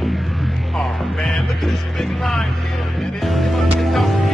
Oh man, look at this big line here, man.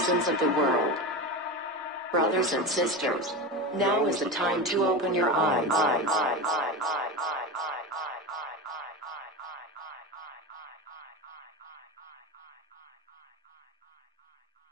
Citizens of the world. Brothers and sisters, now is the time to open your eyes.